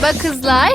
Merhaba kızlar.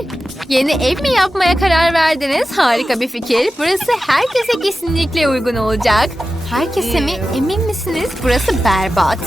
Yeni ev mi yapmaya karar verdiniz? Harika bir fikir. Burası herkese kesinlikle uygun olacak. Herkese mi? Emin misiniz? Burası berbat.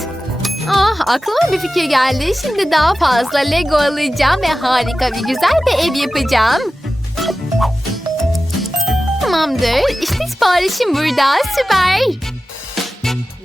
Ah aklıma bir fikir geldi. Şimdi daha fazla Lego alacağım ve harika bir güzel bir ev yapacağım. Tamamdır. İşte siparişim burada. Süper.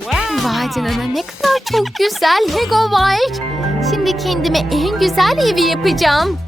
Vay canına ne kadar çok güzel Lego var. Şimdi kendime en güzel evi yapacağım.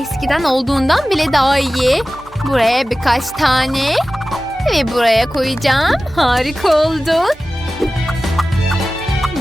Eskiden olduğundan bile daha iyi. Buraya birkaç tane ve buraya koyacağım. Harika oldu.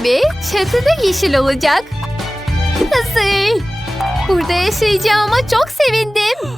Ve çatı da yeşil olacak. Nasıl? Burada yaşayacağıma çok sevindim.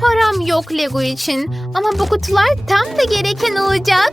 Param yok Lego için ama bu kutular tam da gereken olacak.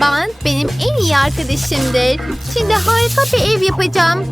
Bant benim en iyi arkadaşımdır. Şimdi harika bir ev yapacağım.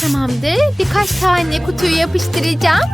Tamamdır. Birkaç tane kutuyu yapıştıracağım.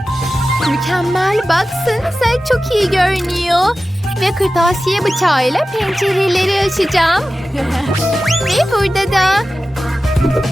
Mükemmel. Baksanıza çok iyi görünüyor. Ve kırtasiye bıçağıyla pencereleri açacağım. Ve burada da.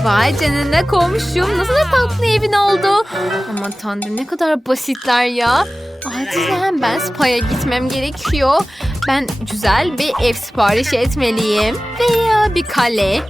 Vay canına komşum. Nasıl da tatlı evin oldu. Aman tanrım ne kadar basitler ya. Acilen ben spa'ya gitmem gerekiyor. Ben güzel bir ev sipariş etmeliyim. Veya bir kale.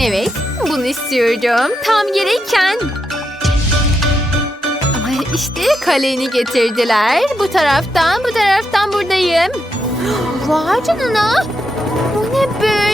Evet, bunu istiyorum. Tam gereken. Ay işte kaleni getirdiler. Bu taraftan, bu taraftan buradayım. Vay canına. Bu ne böyle?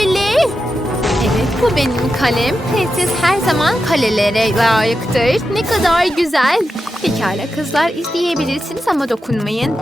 Bu benim kalem. Prenses her zaman kalelere layıktır. Ne kadar güzel. Pekala kızlar izleyebilirsiniz ama dokunmayın.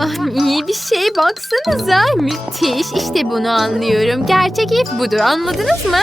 Ah, iyi bir şey baksanıza. Müthiş. İşte bunu anlıyorum. Gerçek ev budur anladınız mı?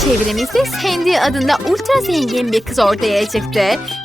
Çevremizde Sandy adında ultra zengin bir kız ortaya çıktı.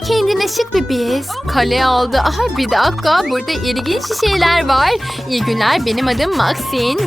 Kendine şık bir bez, kale aldı. Aha bir dakika burada ilginç şeyler var. İyi günler benim adım Maxine.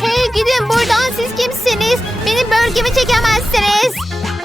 Hey gidin buradan siz kimsiniz? Benim bölgemi çekemezsiniz.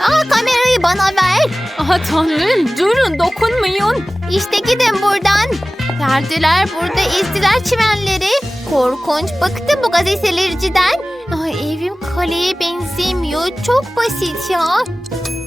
Aa kamerayı bana ver. Aha tanrım durun dokunmayın. İşte gidin buradan. Geldiler burada izdiler çimenleri. Korkunç bıktım bu gazetelericiden. Ay evim kaleye benzemiyor. Çok basit ya.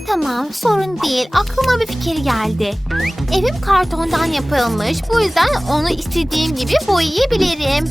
Tamam sorun değil. Aklıma bir fikir geldi. Evim kartondan yapılmış. Bu yüzden onu istediğim gibi boyayabilirim.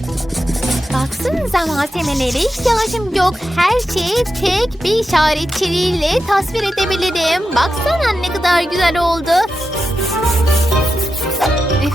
Baksanıza malzemelere ihtiyacım yok. Her şeyi tek bir işaretçiliğiyle tasvir edebilirim. Baksana ne kadar güzel oldu.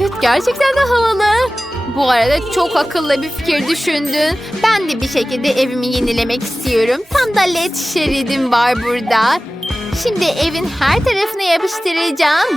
Evet gerçekten de havalı. Bu arada çok akıllı bir fikir düşündün. Ben de bir şekilde evimi yenilemek istiyorum. Tam da led şeridim var burada. Şimdi evin her tarafına yapıştıracağım.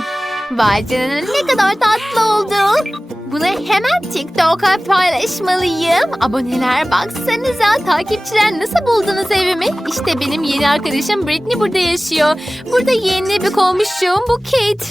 Vay canına ne kadar tatlı oldu. Bunu hemen TikTok'a paylaşmalıyım. Aboneler baksanıza takipçiler nasıl buldunuz evimi? İşte benim yeni arkadaşım Britney burada yaşıyor. Burada yeni bir komşum bu Kate.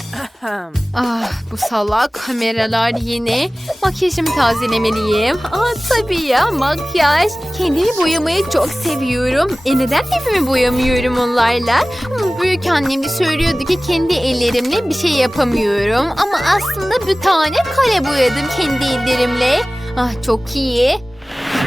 Ah bu salak kameralar yeni. Makyajımı tazelemeliyim. Aa tabii ya makyaj. Kendimi boyamayı çok seviyorum. E neden evimi boyamıyorum onlarla? Hmm, Büyük annem de söylüyordu ki kendi ellerimle bir şey yapamıyorum. Ama aslında bir tane kare boyadım kendi ellerimle. Ah çok iyi.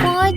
Vay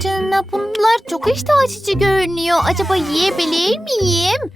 bunlar çok iştah açıcı görünüyor. Acaba yiyebilir miyim?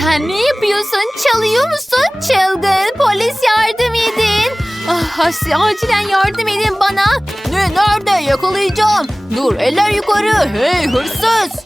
Sen ne yapıyorsun? Çalıyor musun? Çılgın. Polis yardım edin. Ah, acilen yardım edin bana. Ne nerede? Yakalayacağım. Dur eller yukarı. Hey hırsız.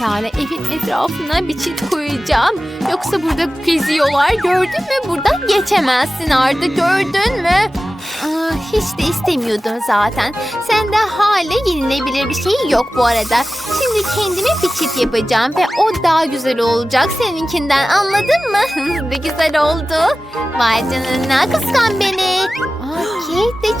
Pekala evin etrafına bir çit koyacağım. Yoksa burada geziyorlar. Gördün mü? Buradan geçemezsin artık. Gördün mü? Aa, hiç de istemiyordum zaten. Sende hale yenilebilir bir şey yok bu arada. Şimdi kendime bir çit yapacağım ve o daha güzel olacak seninkinden anladın mı? ne güzel oldu. Vay canına kıskan beni. Aa, Kate de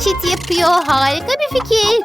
çit yapıyor. Harika bir fikir.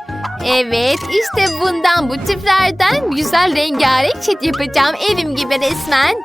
Evet işte bundan bu tiplerden güzel rengarenk çit yapacağım evim gibi resmen.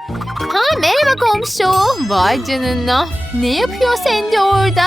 Ha merhaba komşu. Vay canına. Ne yapıyor sen de orada?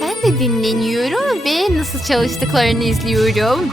Ben de dinleniyorum ve nasıl çalıştıklarını izliyorum.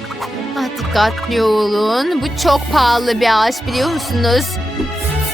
Ah, dikkatli olun. Bu çok pahalı bir ağaç biliyor musunuz?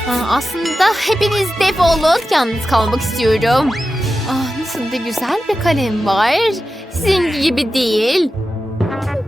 Ah, aslında hepiniz defolun. Yalnız kalmak istiyorum. Ah, nasıl da güzel bir kalem var. Sizin gibi değil.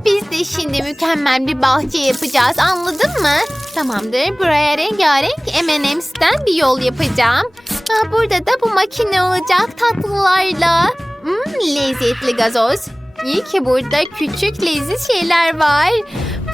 Biz de şimdi mükemmel bir bahçe yapacağız anladın mı? Tamamdır. Buraya rengarenk M&M's'ten bir yol yapacağım. Aa, burada da bu makine olacak tatlılarla. Hmm, lezzetli gazoz. İyi ki burada küçük leziz şeyler var.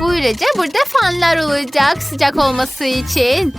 Böylece burada fanlar olacak sıcak olması için.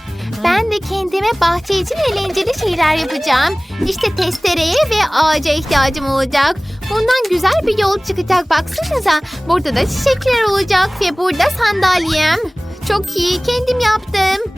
Ben de kendime bahçe için eğlenceli şeyler yapacağım. İşte testereye ve ağaca ihtiyacım olacak. Bundan güzel bir yol çıkacak baksanıza. Burada da çiçekler olacak ve burada sandalyem. Çok iyi kendim yaptım.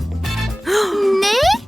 ne?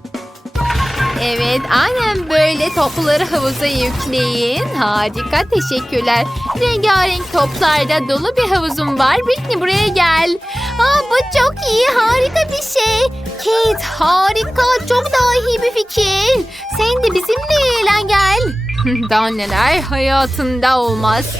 Evet aynen böyle topları havuza yükleyin. Harika teşekkürler. Rengarenk toplarda dolu bir havuzum var. Britney buraya gel. Aa, bu çok iyi harika bir şey. Kate harika çok daha iyi bir fikir. Sen de bizimle eğlen gel. daha neler hayatında olmaz.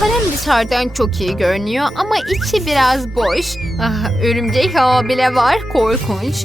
Kalem dışarıdan çok iyi görünüyor ama içi biraz boş. Ah, örümcek ağı bile var korkunç.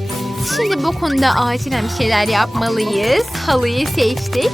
Şimdi bu konuda acilen bir şeyler yapmalıyız. Halıyı seçtik.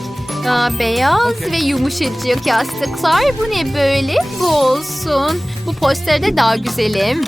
Aa, beyaz ve yumuşacık yastıklar. Bu ne böyle? Bu olsun. Bu posterde daha güzelim.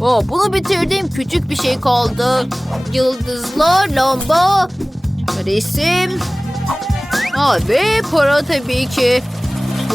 Oh, bunu bitirdim. Küçük bir şey kaldı. Yıldızlar, lamba, resim. Aa, ve para tabii ki.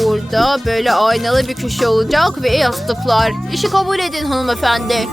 Burada böyle aynalı bir köşe olacak ve yastıklar. İşi kabul edin hanımefendi.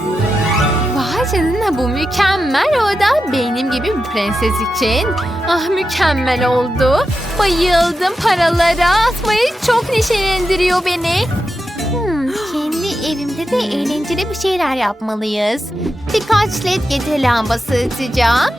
Canına bu mükemmel o da benim gibi bir prenses için. Ah mükemmel oldu. Bayıldım paralara atmayı çok neşelendiriyor beni. Hmm, kendi evimde de eğlenceli bir şeyler yapmalıyız. Birkaç led gece lambası atacağım.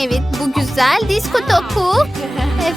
Evet bu güzel disko topu.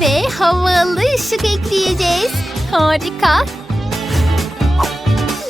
Ve havalı ışık ekleyeceğiz. Harika.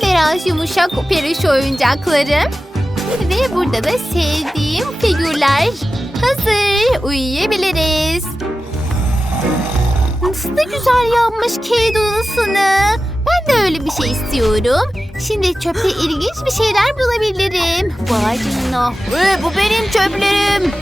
Biraz yumuşak peluş oyuncaklarım. Ve burada da sevdiğim figürler. Hazır. Uyuyabiliriz. Nasıl da güzel yapmış Kate odasını. Ben de öyle bir şey istiyorum. Şimdi çöpte ilginç bir şeyler bulabilirim. Vay canına. Ee, bu benim çöplerim.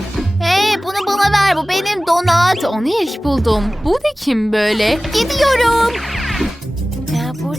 Hey bunu bana ver. Bu benim donat. Onu ilk buldum. Bu da kim böyle? Gidiyorum.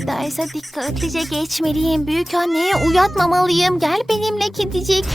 Buradaysa dikkatlice geçmeliyim. Büyük anneye uyatmamalıyım. Gel benimle kedicik.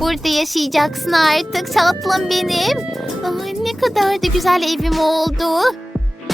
Burada yaşayacaksın artık tatlım benim. Ay ne kadar da güzel evim oldu.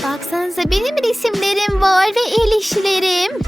Baksanıza benim resimlerim var ve el işlerim.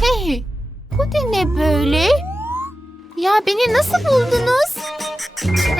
Hey, bu da ne böyle? Ya beni nasıl buldunuz?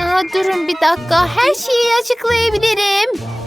Aa, durun bir dakika, her şeyi açıklayabilirim.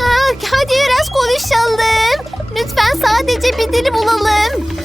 Aa, hadi biraz konuşalım. Lütfen sadece bir dili bulalım.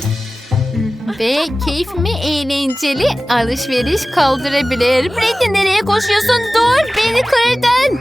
Ve keyfimi eğlenceli alışveriş kaldırabilir. Britney nereye koşuyorsun? Dur beni kırdın.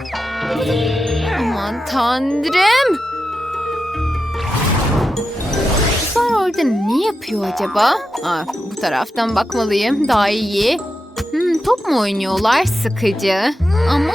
Aman tanrım. Kızlar orada ne yapıyor acaba? Aa, bu taraftan bakmalıyım daha iyi. Hmm, top mu oynuyorlar? Sıkıcı. Ama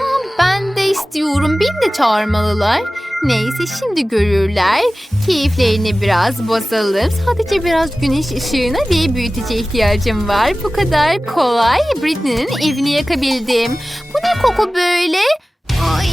istiyorum. Beni de çağırmalılar. Neyse şimdi görürler. Keyiflerini biraz bozalım. Sadece biraz güneş ışığına diye büyütece ihtiyacım var. Bu kadar kolay. Britney'nin evini yakabildim. Bu ne koku böyle? Ay,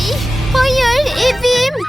hayır evim.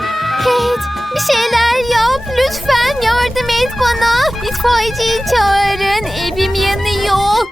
Kate bir şeyler yap. Lütfen yardım et bana. İtfaiyeciyi çağırın. Evim yanıyor.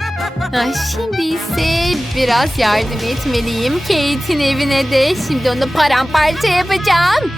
Ay, şimdi ise biraz yardım etmeliyim Kate'in evine de. Şimdi onu paramparça yapacağım.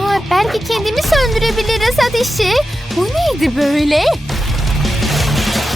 Aa, belki kendimi söndürebiliriz ateşi. Bu neydi böyle?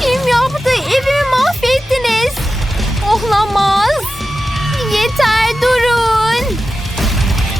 Kim yaptı? Evimi mahvettiniz. Olamaz. Yeter durun.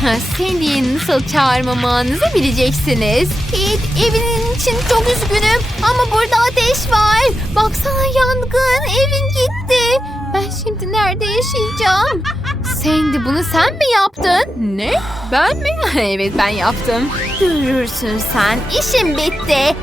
Sandy'yi nasıl çağırmamanızı bileceksiniz. Kate evinin için çok üzgünüm ama burada ateş var. Baksana yangın evin gitti. Ben şimdi nerede yaşayacağım? Sandy bunu sen mi yaptın? Ne? Ben mi? evet ben yaptım. Görürsün sen. İşim bitti.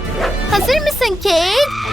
Hazır mısın Kate?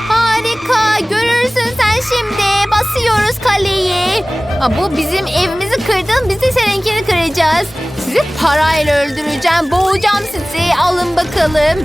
Harika. Görürsün sen şimdi. Basıyoruz kaleyi. Aa, bu bizim evimizi kırdın. Biz de seninkini kıracağız. Sizi parayla öldüreceğim. Boğacağım sizi. Alın bakalım.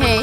Hey.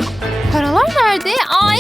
Paralar nerede? Ay.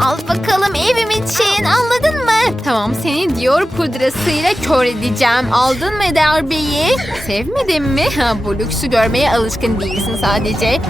Al bakalım evim için anladın mı? Tamam seni diyor pudrasıyla kör edeceğim. Aldın mı darbeyi? Sevmedin mi? Ha, bu lüksü görmeye alışkın değilsin sadece.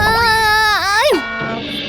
Aa, ay.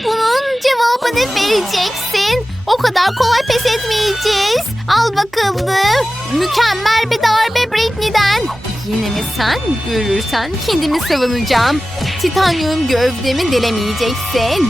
Bunun cevabını vereceksin. O kadar kolay pes etmeyeceğiz. Al bakalım. Mükemmel bir darbe Britney'den. Yine mi sen? Görürsen kendimi savunacağım. Titanyum gövdemi delemeyeceksin.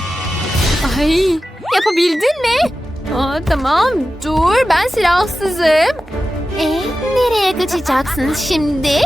Ay yapabildin mi? Aa, tamam dur ben silahsızım. E, nereye kaçacaksın şimdi?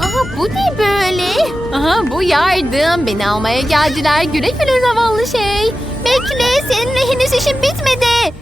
Aha bu ne böyle? Aha bu yardım. Beni almaya geldiler. Güle güle zavallı şey. Bekle seninle henüz işim bitmedi.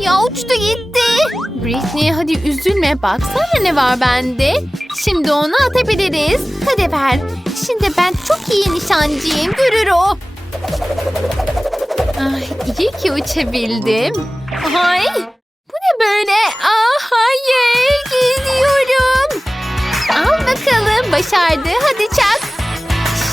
Ya uçtu gitti. Britney hadi üzülme. Baksana ne var bende. Şimdi onu atabiliriz. Hadi ver. Şimdi ben çok iyi nişancıyım. Görür o. Ay, iyi ki uçabildim. Ay, bu ne böyle? Aa, hayır, gidiyorum. Al bakalım, başardı. Hadi çak.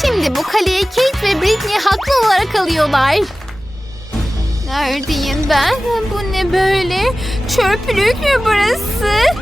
Şimdi bu kaleye Kate ve Britney haklı olarak alıyorlar. Neredeyim ben? Bu ne böyle? Çöplük mü burası?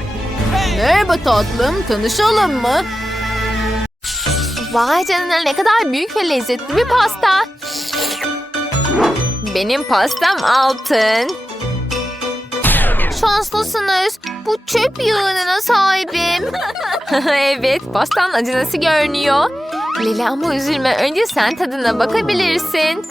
Merhaba tatlım, tanışalım mı? Vay canına ne kadar büyük ve lezzetli bir pasta. Benim pastam altın. Şanslısınız. Bu çöp yığınına sahibim. evet, pastan acınası görünüyor. Lili ama üzülme. Önce sen tadına bakabilirsin.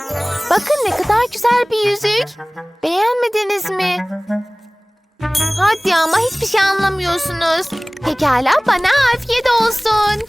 Bakın ne kadar güzel bir yüzük. Beğenmediniz mi? Hadi ama hiçbir şey anlamıyorsunuz. Pekala bana afiyet olsun.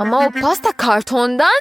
Ama o pasta kartondan.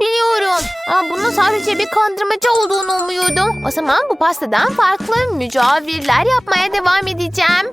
Biliyorum. Ama bunun sadece bir kandırmaca olduğunu umuyordum. O zaman bu pastadan farklı mücavirler yapmaya devam edeceğim.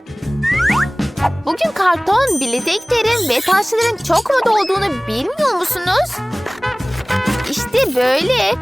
Bugün karton, bileziklerin ve taşların çok moda olduğunu bilmiyor musunuz? İşte böyle.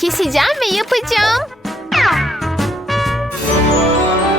Keseceğim ve yapacağım.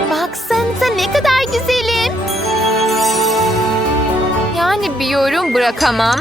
Baksanıza ne kadar güzelim. Yani bir yorum bırakamam.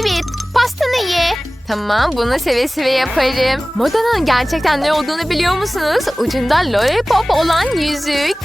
Evet, pastanı ye. Tamam, bunu seve seve yaparım. Modanın gerçekten ne olduğunu biliyor musunuz? Ucunda lollipop olan yüzük.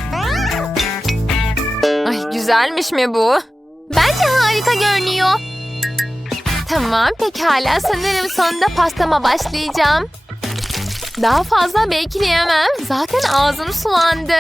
Ay güzelmiş mi bu? Bence harika görünüyor. Tamam, pekala. Sanırım sonunda pastama başlayacağım. Daha fazla bekleyemem. Zaten ağzım sulandı.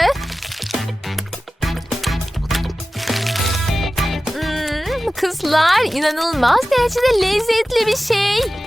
Hmm, kızlar inanılmaz derecede lezzetli bir şey.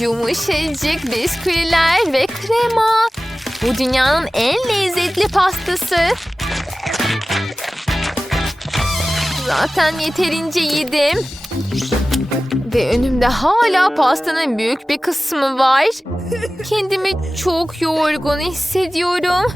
Yumuşacık bisküviler ve krema. Bu dünyanın en lezzetli pastası. Zaten yeterince yedim. Ve önümde hala pastanın büyük bir kısmı var. Kendimi çok yorgun hissediyorum.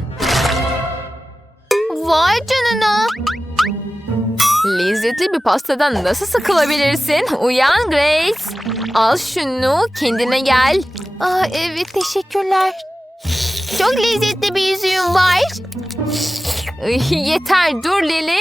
Vay canına. Lezzetli bir pastadan nasıl sıkılabilirsin? Uyan Grace. Al şunu kendine gel. Aa, evet teşekkürler. Çok lezzetli bir yüzüğüm var. Yeter dur Lili.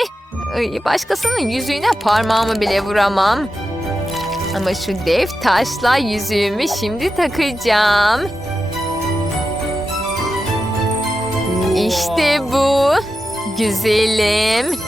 Başkasının yüzüğüne parmağımı bile vuramam. Ama şu dev taşla yüzüğümü şimdi takacağım. İşte bu. Güzelim.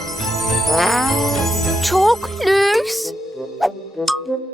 Çok lüks.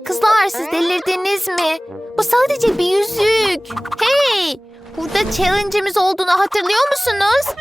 Kızlar siz delirdiniz mi? Bu sadece bir yüzük. Hey! Burada challenge'imiz olduğunu hatırlıyor musunuz?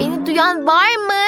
Beni duyan var mı?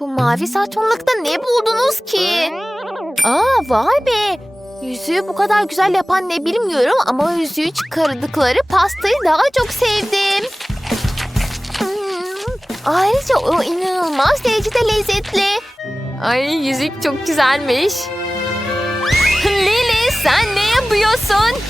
Bu mavi saçmalıkta ne buldunuz ki? Aa vay be! Yüzüğü bu kadar güzel yapan ne bilmiyorum ama yüzüğü çıkardıkları pastayı daha çok sevdim. Hmm, Ayrıca o inanılmaz derecede lezzetli. Ay yüzük çok güzelmiş. Lili sen ne yapıyorsun?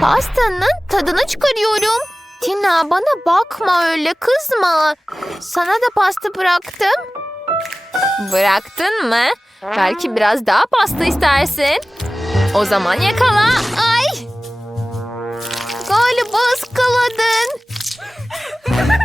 Pastanın tadını çıkarıyorum. Tina bana bakma öyle kızma. Sana da pasta bıraktım. Bıraktın mı? Belki biraz daha pasta istersin. O zaman yakala. Ay! Galiba ıskaladın.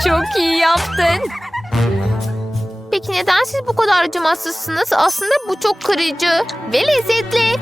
Çok iyi yaptın. Peki neden siz bu kadar acımasızsınız? Aslında bu çok kırıcı ve lezzetli.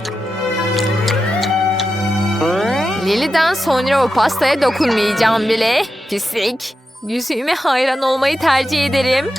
Lili'den sonra o pastaya dokunmayacağım bile. Pislik. Yüzüğüme hayran olmayı tercih ederim.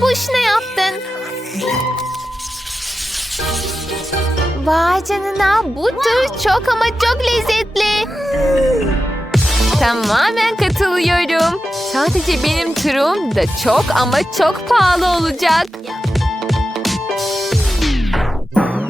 Bu işine yaptın. Vay canına bu tür çok ama çok lezzetli. Tamamen katılıyorum. Sadece benim turum da çok ama çok pahalı olacak.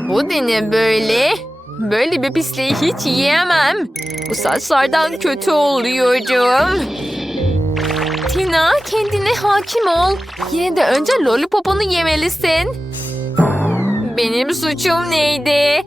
Bu da ne böyle? Böyle bir pisliği hiç yiyemem. Bu saçlardan kötü oluyorum. Tina kendine hakim ol. Yine de önce lollipopunu yemelisin. Benim suçum neydi?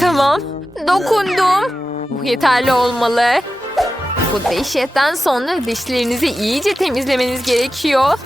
Tamam, dokundum. Bu yeterli olmalı. Bu dehşetten sonra dişlerinizi iyice temizlemeniz gerekiyor.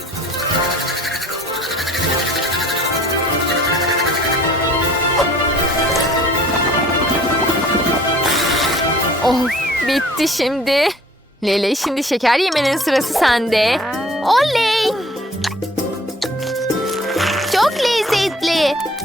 Oh, bitti şimdi. Lele şimdi şeker yemenin sırası sende. Oley!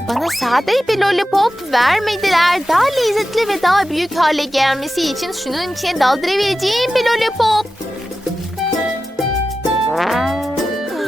Bana sade bir lollipop vermediler. Daha lezzetli ve daha büyük hale gelmesi için şunun içine daldırabileceğim bir lollipop.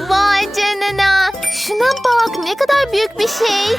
Vay canına. Şuna bak ne kadar büyük bir şey.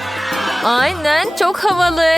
Aynen çok havalı.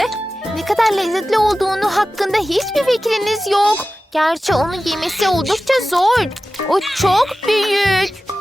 Ne kadar lezzetli olduğunu hakkında hiçbir fikriniz yok. Gerçi onu yemesi oldukça zor. O çok büyük.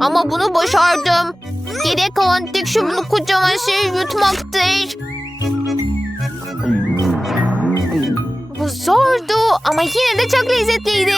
Ama bunu başardım. Gerek olan tek şey bunu kocaman şey yutmaktır. Bu zordu ama yine de çok lezzetliydi.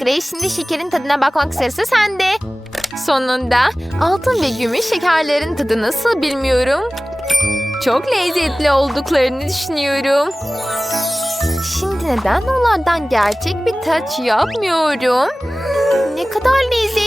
Grace şimdi şekerin tadına bakmak sırası sende. Sonunda altın ve gümüş şekerlerin tadı nasıl bilmiyorum. Çok lezzetli olduklarını düşünüyorum. Şimdi neden onlardan gerçek bir tat yapmıyorum? Ne kadar lezzetli.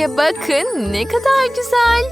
Böyle bakın ne kadar güzel.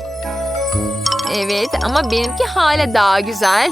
Evet ama benimki hala daha güzel.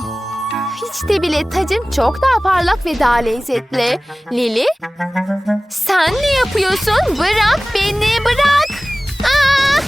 Hiç de bile tacım çok daha parlak ve daha lezzetli. Lili, sen ne yapıyorsun? Bırak beni, bırak. Aa!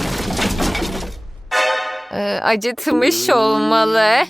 Ee, acıtmış olmalı.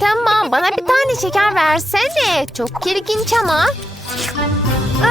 Tamam, bana bir tane şeker versene. Çok ilginç ama.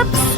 Ups.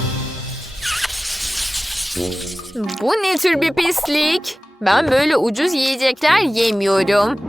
Bu ne tür bir pislik? Ben böyle ucuz yiyecekler yemiyorum.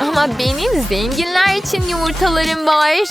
Ama benim zenginler için yumurtalarım var.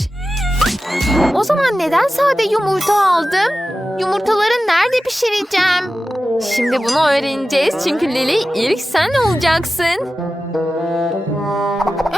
O zaman neden sade yumurta aldım? Yumurtaları nerede pişireceğim? Şimdi bunu öğreneceğiz çünkü Lili ilk sen olacaksın.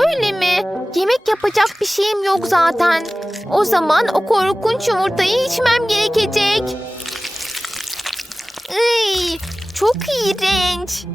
Öyle mi? Yemek yapacak bir şeyim yok zaten. O zaman o korkunç yumurtayı içmem gerekecek. Iy, çok iğrenç.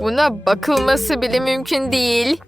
Buna bakılması bile mümkün değil.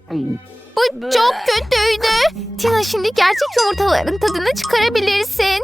Bu çok kötüydü. Tina şimdi gerçek yumurtaların tadını çıkarabilirsin.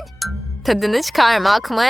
Tadını çıkarmak mı?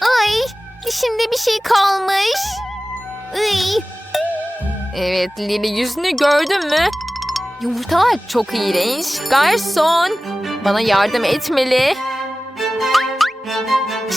Ay, dişimde bir şey kalmış. Iy. Evet, Lili yüzünü gördün mü? Yumurtalar çok iğrenç. Garson, bana yardım etmeli.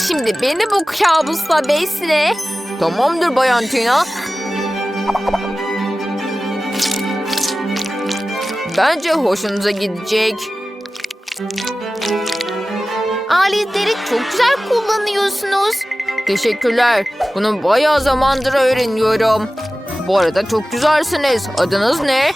Şimdi beni bu kabusla besle. Tamamdır Bayan Tina. Bence hoşunuza gidecek. Aletleri çok güzel kullanıyorsunuz. Teşekkürler. Bunu bayağı zamandır öğreniyorum. Bu arada çok güzelsiniz. Adınız ne?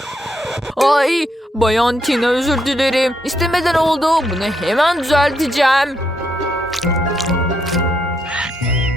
Ay, Bayan Tina özür dilerim. İstemeden oldu. Bunu hemen düzelteceğim.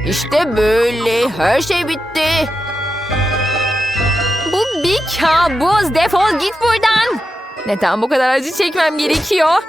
İşte böyle. Her şey bitti. Bu bir kabus. Defol git buradan. Neden bu kadar acı çekmem gerekiyor?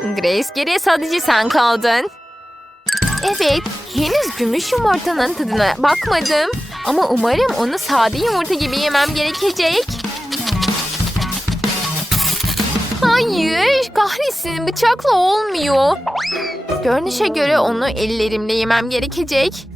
Grace geriye sadece sen kaldın. Evet, henüz gümüş yumurtanın tadına bakmadım. Ama umarım onu sade yumurta gibi yemem gerekecek. Hayır, kahretsin bıçakla olmuyor. Görünüşe göre onu ellerimle yemem gerekecek.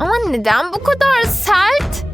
Ama neden bu kadar sert?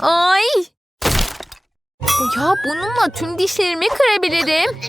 Ay! Ya bununla tüm dişlerimi kırabilirim.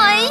Ay!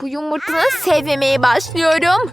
Bu yumurtanı sevmemeye başlıyorum.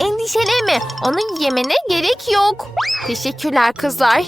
En Endişelenme. Onun yemene gerek yok. Teşekkürler kızlar.